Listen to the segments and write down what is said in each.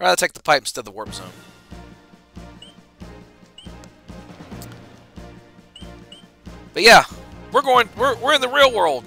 I'd rather take the pipe instead of the warp zone. But yeah, we're going. We're we're in the real world,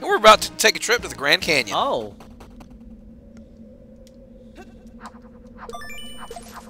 and we're about to take a trip to the Grand Canyon. Oh.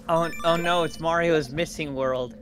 Oh, oh no, it's Mario's missing world.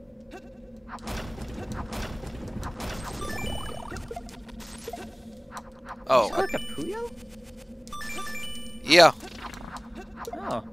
Oh, Is that like a Puyo? yeah. Oh.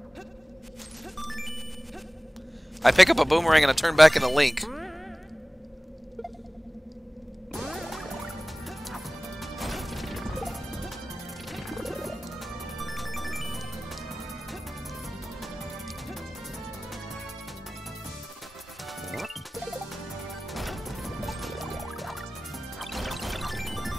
I pick up a boomerang and I turn back into Link.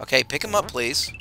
Okay, pick him up, mm-hmm. please.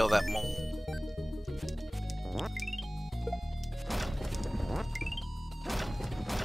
Kill that mole.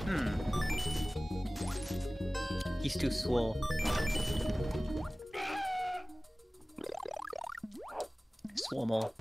Hmm. He's too swole. Swomal.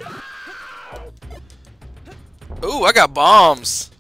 Ooh, I got bombs.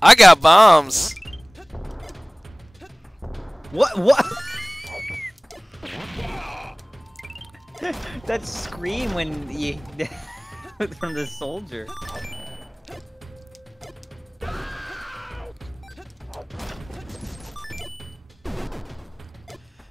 I got bombs. What? What? that scream when you from the soldier.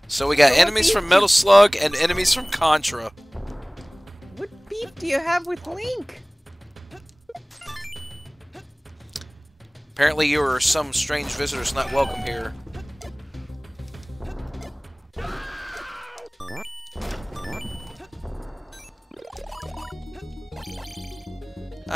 So we got What enemies from Metal Slug and enemies from Contra. What beef do you have with Link? Apparently you are some strange visitors not welcome here.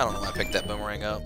I don't know why I picked that boomerang up.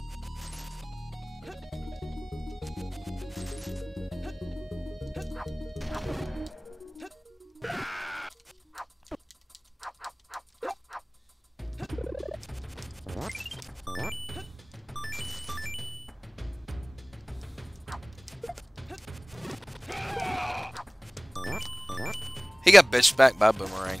He got bitched back by Boomerang.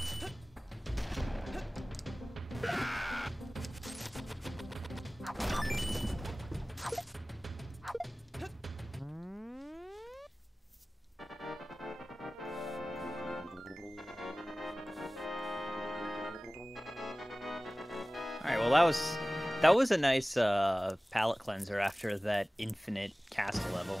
Was a nice uh palette cleanser after that infinite castle level.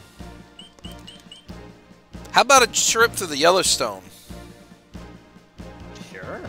How about a trip to the Yellowstone? Sure.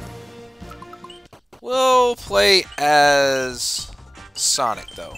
We'll play as Sonic, though.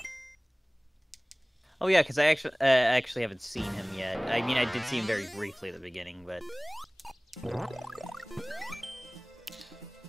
Oh yeah, because I actually uh, actually haven't seen him yet. I mean, I did see him very briefly at the beginning, but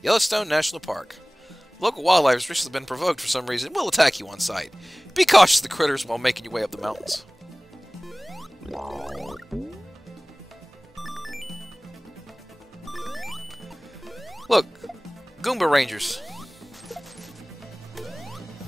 Yellowstone National Park. Local wildlife has recently been provoked for some reason. Will attack you on sight. Be cautious of the critters while making your way up the mountains. Look, Goomba Rangers.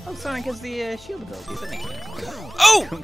oh, Sonic has the uh, shield ability, doesn't he? Oh!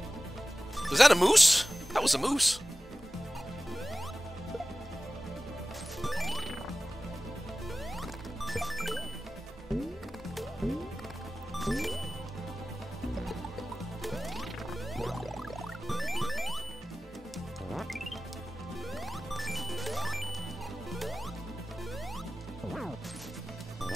Was that a moose? That was a moose.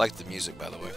Like the music, by the way.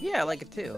Yeah, I like it too.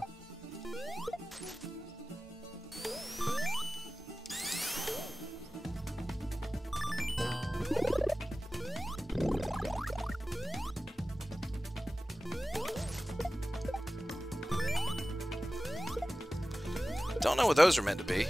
What those are meant to be.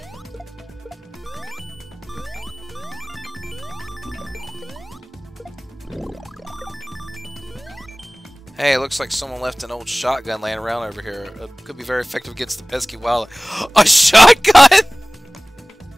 Hey, it looks like someone left an old shotgun laying around over here. It could be very effective against the pesky wild. A shotgun!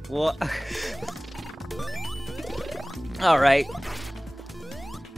What? Alright.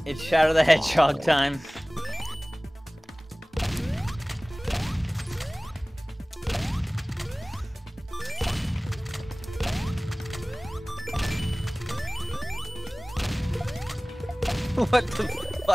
It's Shadow the oh, Hedgehog time.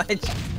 The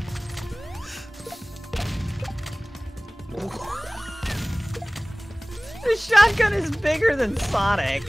the shotgun is bigger than Sonic.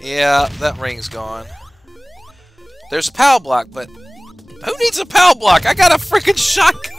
Yeah, that ring's gone. There's a power block, but who needs a power block? I got a freaking shotgun!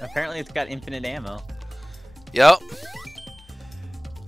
Apparently it's got infinite ammo. Yep.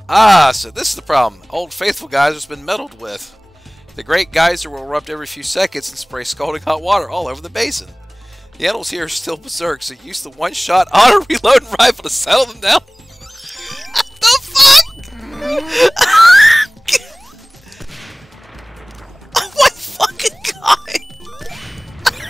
Ah, so this is the problem. Old Faithful Geyser's been meddled with. The Great Geyser will erupt every few seconds and spray scalding hot water all over the basin. The animals here are still berserk, so use the one-shot auto-reloading rifle to settle them down. the fuck? oh my fucking god!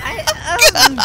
I, um,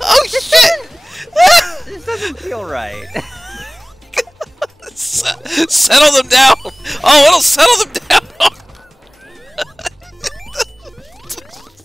oh shit! this doesn't feel right. Settle them down! Oh, it'll settle them down!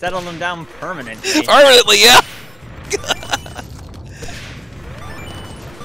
Settle them down permanently. Permanently, yeah!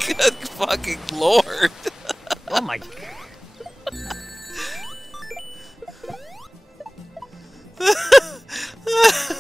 Good fucking lord! Oh my.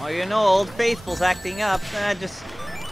Oh, you know, Old Faithful's acting up. Uh, just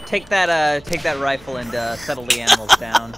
take that, uh, take that rifle and uh, settle the animals down.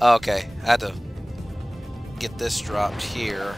Okay, I had to get this dropped here.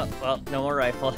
Oh, well, no more rifle.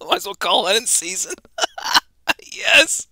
Might as well call it in season. yes!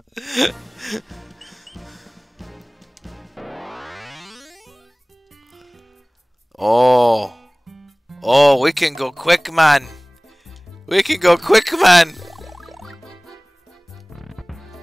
oh. Oh, we can go quick, man. We can go quick, man.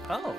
Oh.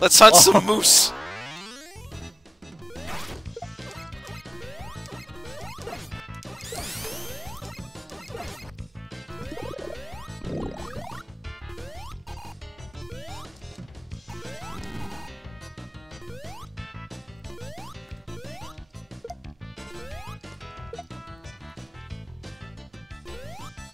Let's hunt Oh. some moose.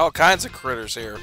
All kinds of critters here.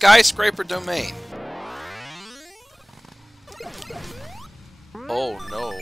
Skyscraper Domain. Oh no.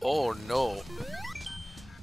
Oh no.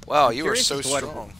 Wow, you are so as to what- strong.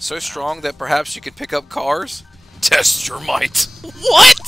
So strong that perhaps you could pick up cars? Test your might. what?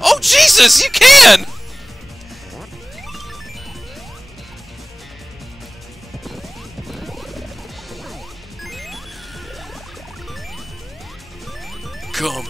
Oh Jesus, you can!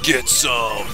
Get some.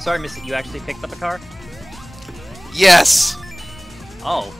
Sorry, Missy, you actually picked up a car? Yes, Oh.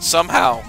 somehow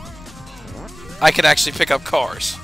I can actually pick up cars.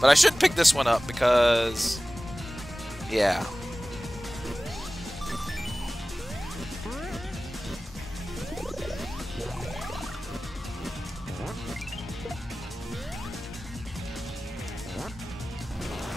But I shouldn't pick this one up because yeah.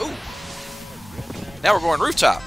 Ooh. Now we're going rooftop.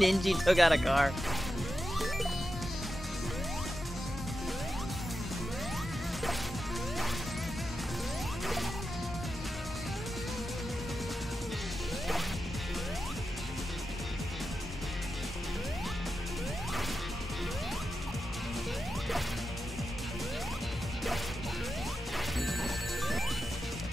Ninja took out a car.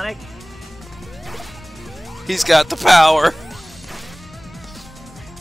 Sonic. He's got the power.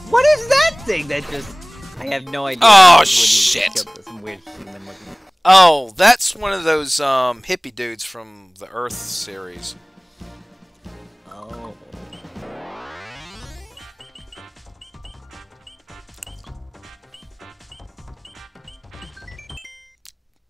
What is that thing that just... I have no idea. Oh, shit. killed this weird human looking- Oh, that's one of those um, hippie dudes from the Earth series. Oh.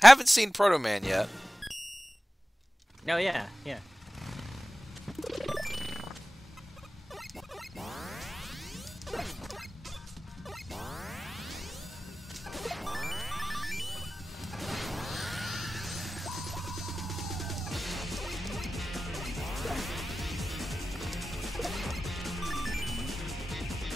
Haven't seen Proto Man yet. No, yeah, yeah.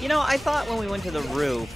You know, I thought when we went to the roof,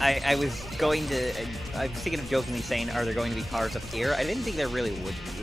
I, I was going to. I was thinking of jokingly saying, "Are there going to be cars up here?" I didn't think there really would be.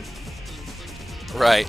Right.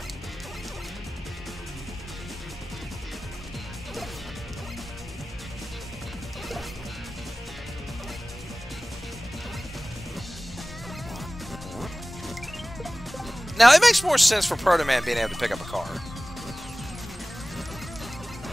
Now, it makes more sense for Proto Man being able to pick up a car.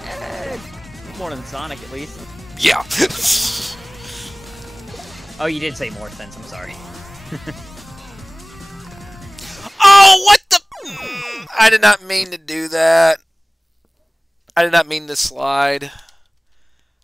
Eh, more than Sonic, at least. Yeah. Oh, you did say more sense. I'm sorry. I did not mean to do that. I did not mean to slide.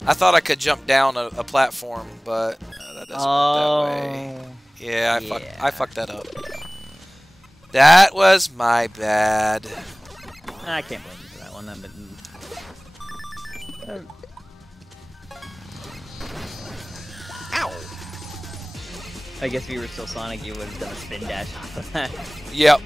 I thought I could jump down a, a platform, but uh, that doesn't oh. work that way. Yeah, I, fucked, I fucked that up. That was my bad. I can't blame you for that one. That but. Uh, Ow. I guess if you were still Sonic, you would have done a spin dash off of that. Yep.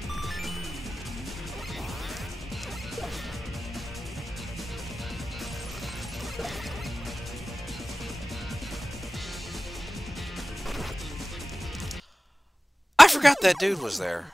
Forgot that dude was there.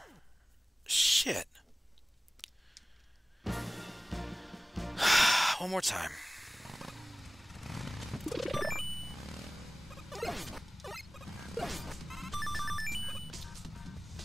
Shit. One more time.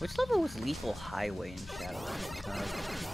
Which level was Lethal Highway in Shadowrun? Uh,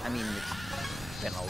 I mean, it's been a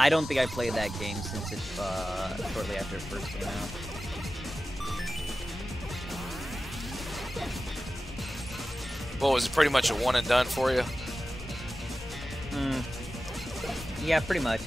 I don't think I played that game since it, uh, shortly after it first came out. Well, was it pretty much a one and done for you? Hmm. Yeah, pretty much.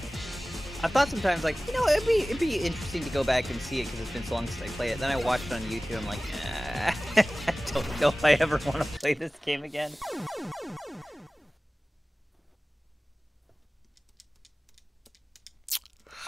I thought sometimes, like, you know, it'd be it'd be interesting to go back and see it because it's been so long since I played it. Then I watched it on YouTube. I'm like, eh, I don't know if I ever want to play this game again.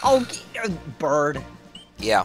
Oh, uh, bird. Yeah.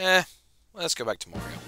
Eh, let's go back to Mario.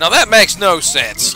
Now that makes no sense.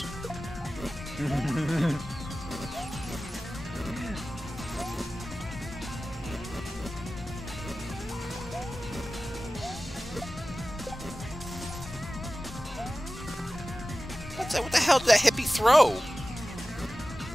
What's that? What the hell did that hippie throw?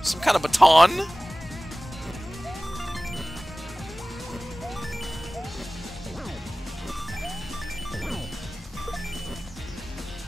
Some kind of baton?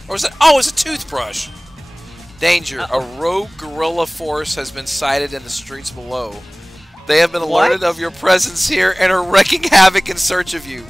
Or is it? Oh, it's a toothbrush. Danger. Uh-oh. A rogue guerrilla force has been sighted in the streets below. They have been What? alerted of your presence here and are wreaking havoc in search of you.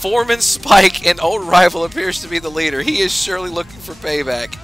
Foreman Spike, an old rival, appears to be the leader. He is surely looking for payback.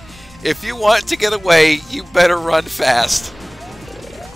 If you want to get away, you better run fast.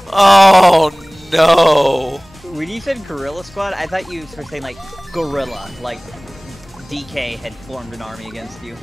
Oh no. When you said Gorilla Squad, I thought you were saying like Gorilla, like DK had formed an army against you.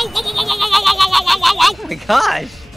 Oh my gosh!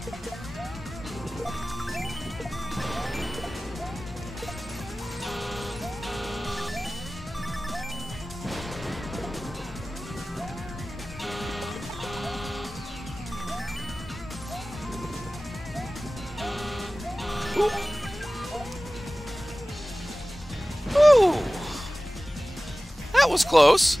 Close.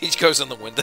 he goes in the window.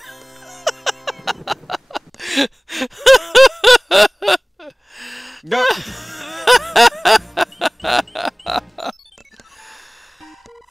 No.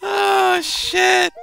oh shit!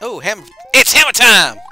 Oh, ham! It's hammer time!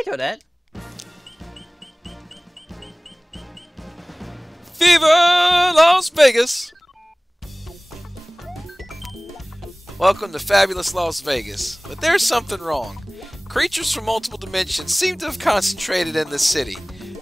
Oh, hey, Toadette. Las Vegas! Welcome to fabulous Las Vegas. But there's something wrong. Creatures from multiple dimensions seem to have concentrated in this city.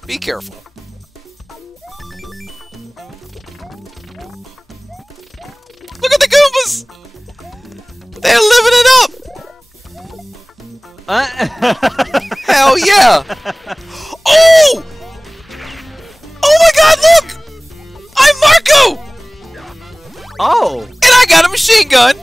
Be careful. Look at the Goombas! They're living it up! Uh, Hell yeah! Oh! Oh my god, look! I'm Marco! oh, And I got a machine gun!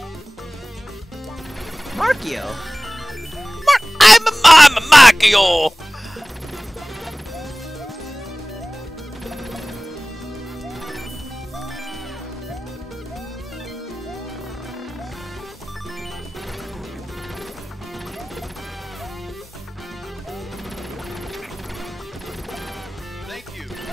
Markio. Mar- I'm a, I'm a Marco!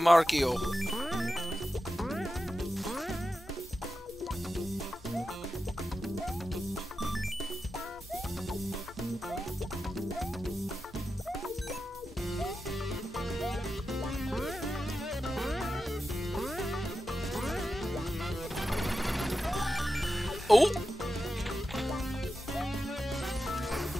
Markio.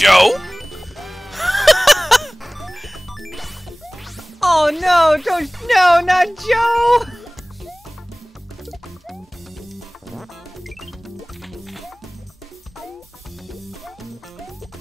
Joe? Oh no, don't no, not Joe!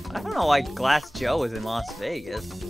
I don't know why Glass Joe is in Las Vegas.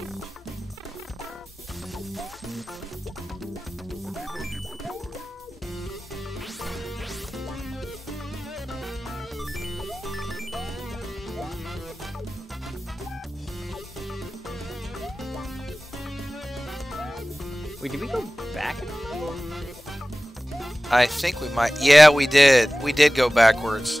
I think we might. Yeah, we did. We did go backwards.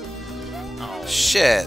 Oh. Shit.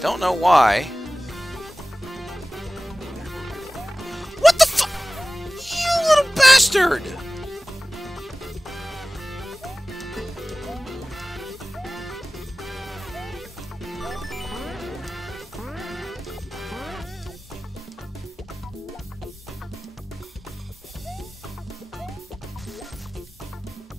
Don't know why. What the fu- You little bastard!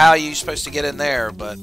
How are you're supposed to get in there, but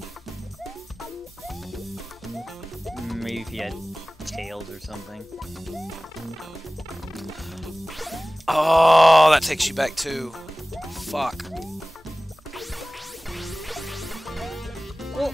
Maybe if he had tails or something. oh, that takes you back to fuck. Well.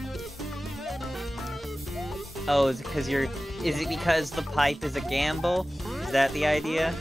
Oh, is it because you're? Is it because the pipe is a gamble? Is that the idea?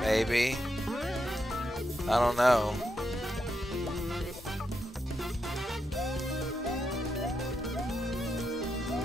Maybe. I don't know.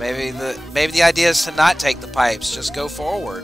Maybe the maybe the idea is to not take the pipes, just go forward.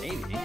Maybe.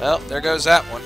Well, there goes that one.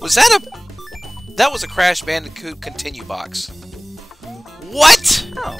Was that a... That was a Crash Bandicoot continue box. What? Oh.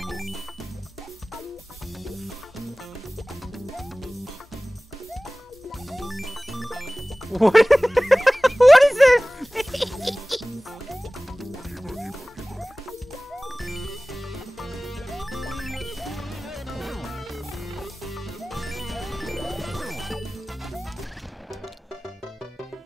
What? what is this?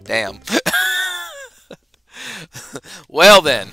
Damn. well then,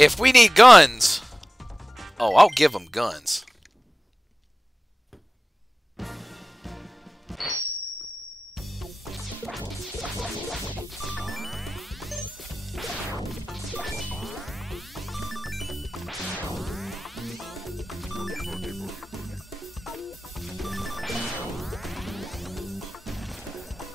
if we need guns... Oh, I'll give them guns.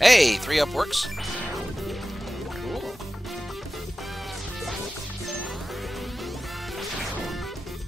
Hey, three up works. Cool.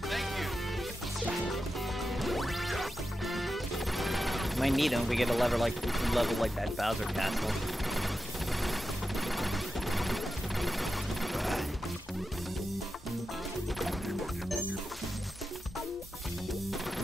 Thank you. Might need him if we get a level like level like that Bowser Castle.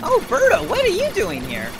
Oh, Birdo, what are you doing here?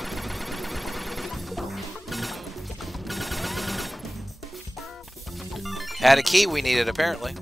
Had a key we needed, apparently.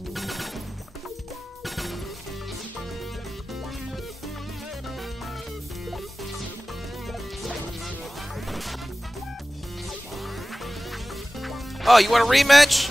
Oh, you want a rematch?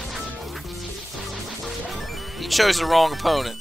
You chose the wrong opponent.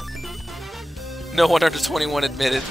No one under 21 admitted.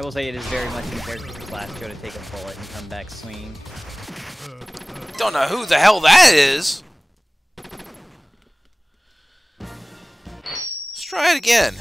I will say it is very much in character for Glass Joe to take a bullet and come back swinging. Don't know who the hell that is. Let's try it again.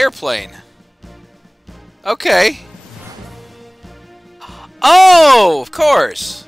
Airplane. Okay. Oh, of course.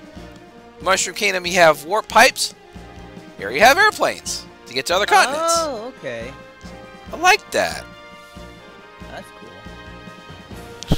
Mushroom Kingdom, you have warp pipes. Here you have airplanes to get to other continents. Oh, okay. I like that. That's cool.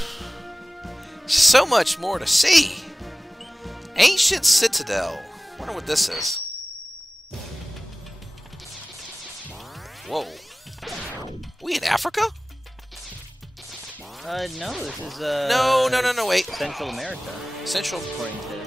So much more to see. Ancient Citadel. Wonder what this is. Whoa. We in Africa? Uh, no, this is, uh... No, no, no, no, wait. Central America, Central. according to...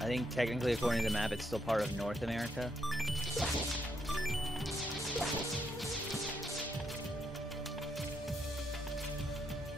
I think technically, according to the map, it's still part of North America.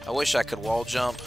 I wish I could wall jump.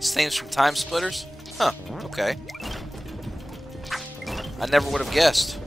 This thing's from TimeSplitters? Huh, okay. I never would have guessed.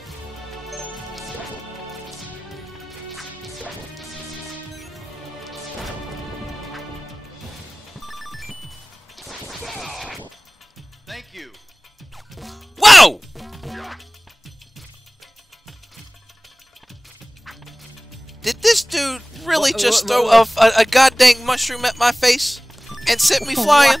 Just throw a, a, a goddamn mushroom at my face and sent me flying?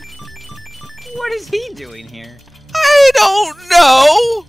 What is he doing here? I don't know.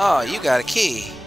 Oh, you got a key.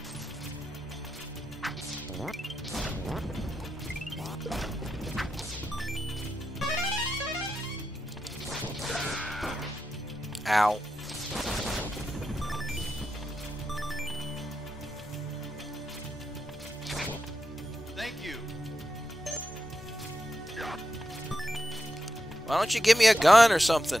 Don't you give me a gun or something?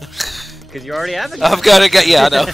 Because you already have it. I've got a gun. Yeah, I know.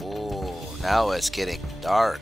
Ooh, now it's getting dark.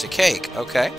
Piece of cake. Okay.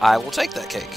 I will take that cake.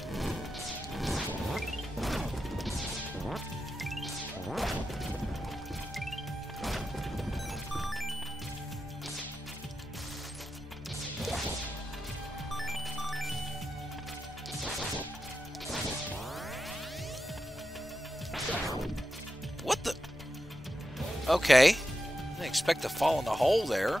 Expect to fall in the hole there.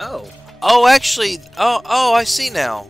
Oh. Oh, actually, oh, oh, I see now.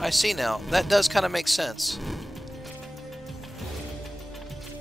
I see now. That does kind of make sense.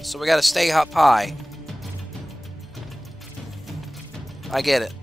So we got to stay up high. I get it.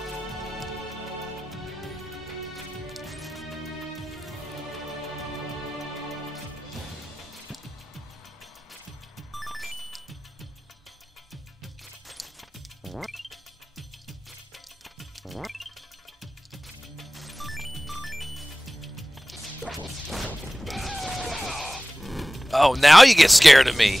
You get scared of me.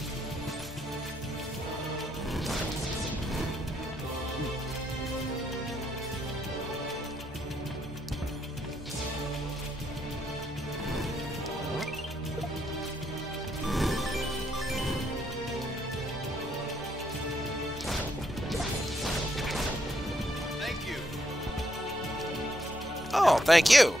Thank you.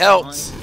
I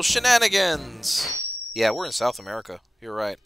Jungle shenanigans. Yeah, we're in South America. You're right.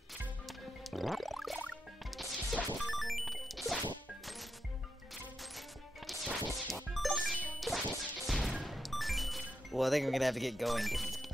well, I think I'm gonna have to get going.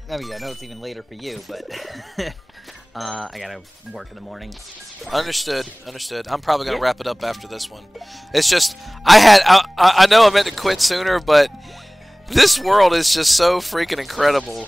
I mean, I know it's even later for you, but uh, I gotta work in the morning. Understood. Understood. I'm probably gonna Yeah. wrap it up after this one. It's just I had I I know I meant to quit sooner, but this world is just so freaking incredible.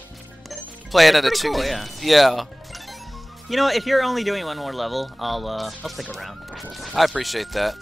Playing at a two. cool, yeah. yeah. You know, if you're only doing one more level, I'll uh, I'll stick around. I appreciate that.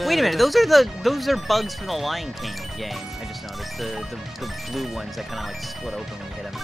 Wait a minute, those are the those are bugs from the Lion King game. I just noticed the the, the blue ones that kind of like split open when you hit them.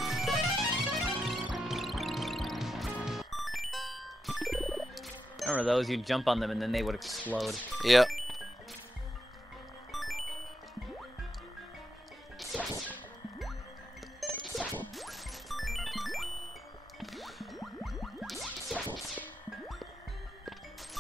Remember those? You'd jump on them and then they would explode. Yep.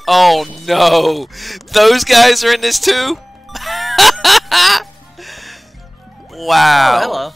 Oh no! Those guys are in this too? wow. Oh, hello.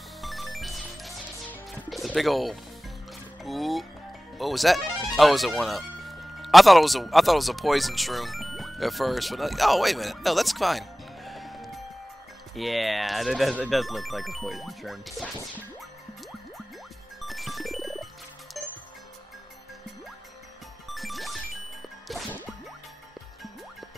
The big old. Ooh. What was that? Oh, it was a one up. I thought it was a. I thought it was a poison shroom at first, but oh wait a minute, no, that's fine. Yeah, it does. It does look like a poison shroom.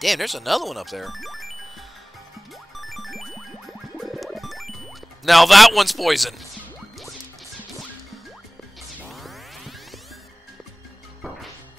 Damn, there's another one up there. Now that one's poison.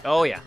Oh yeah.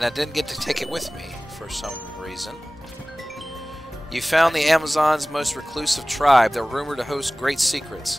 And I didn't get to take it with me for some reason. You found the Amazon's most reclusive tribe. They're rumored to host great secrets.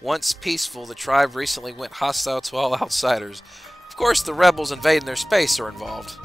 Once peaceful, the tribe recently went hostile to all outsiders. Of course, the rebels invading their space are involved.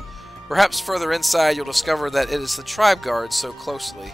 Perhaps further inside, you'll discover that it is the tribe guards so closely.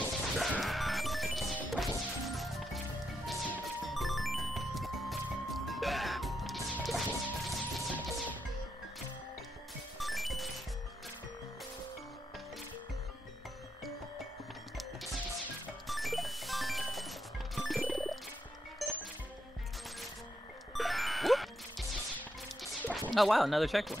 Oh wow, another checkpoint.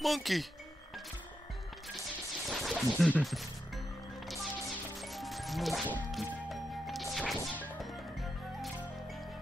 Monkey!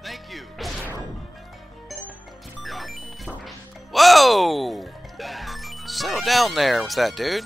Thank you. Whoa! Settle down there with that, dude.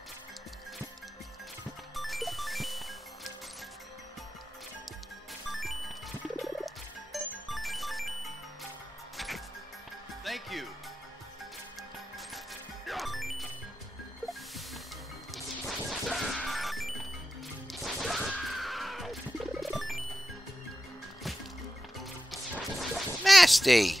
Nasty.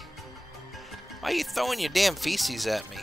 Why are you throwing your damn feces at me?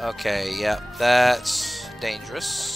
Okay, yep, that's dangerous.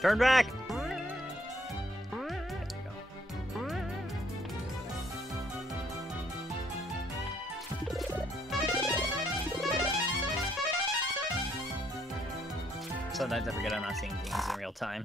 Turn back! Sometimes I forget I'm not seeing things in real time.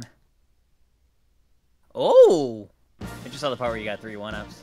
Oh! I just saw the part where you got three one-ups.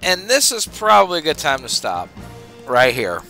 And this is probably a good time to stop. Right here.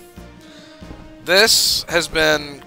This has been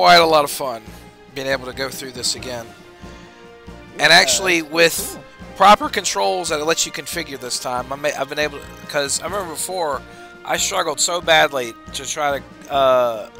quite a lot of fun being able to go through this again. And actually, with proper controls that lets you configure this time, I may, I've been able to. Because I remember before, I struggled so badly to try to uh,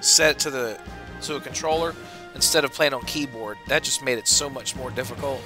set it to the to a controller instead of playing on keyboard. That just made it so much more difficult.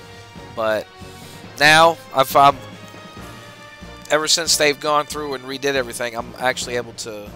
But now I've um, ever since they've gone through and redid everything, I'm actually able to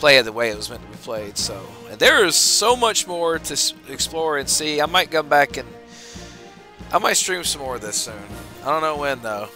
play it the way it was meant to be played. So, and there is so much more to explore and see. I might come back and I might stream some more of this soon. I don't know when though,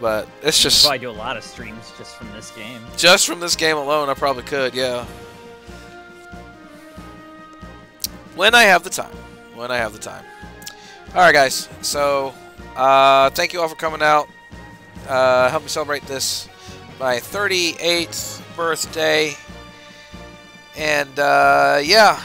but it's You just probably do a lot of streams just from this game. just from this game alone. I probably could, yeah. When I have the time. When I have the time. All right, guys. So, uh, thank you all for coming out. Uh, help me celebrate this my 38th birthday. And uh, yeah,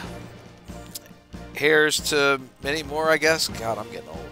here's to many more, I guess. God, I'm getting old.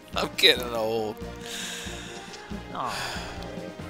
I'm getting old. Aw.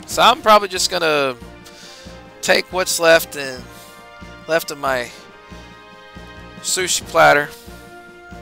So I'm probably just gonna take what's left and left of my sushi platter.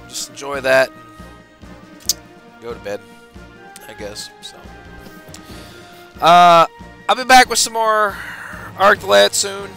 Just enjoy that and go to bed, I guess. So uh, I'll be back with some more Arclet soon.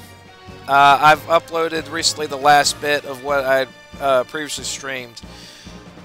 Uh, I've uploaded recently the last bit of what I uh, previously streamed,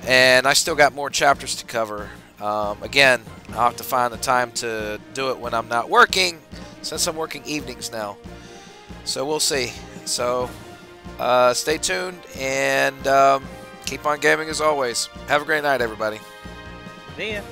and I still got more chapters to cover. Um, again, I'll have to find the time to do it when I'm not working, since I'm working evenings now. So we'll see. So uh, stay tuned and um, keep on gaming as always. Have a great night, everybody. See ya.